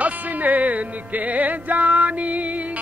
हसनैन के जानी।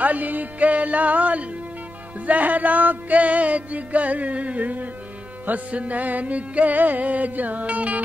अली के लाल, जहरा के जिगर हसनैन के जानी।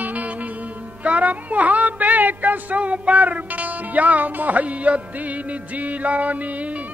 करम मुहाबे कसों पर, या मुहैद्दीन जीलानी।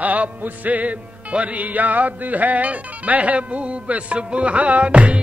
आप उसे फरियाद है, महबूब सुबहानी।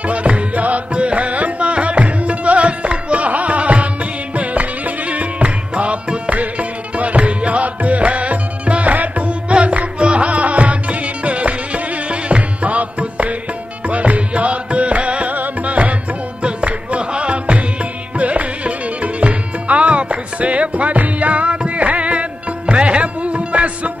Yes, sir.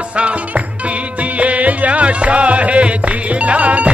आशा कीजिए आशा है जिला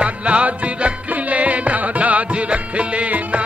लेना लाज रख लेना लाज रख लेना।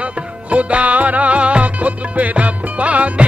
खुदारा खुद पे रब्बा ने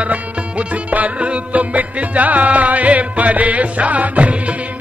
करम मुझ पर तो मिट जाए परेशानी।